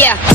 Yeah.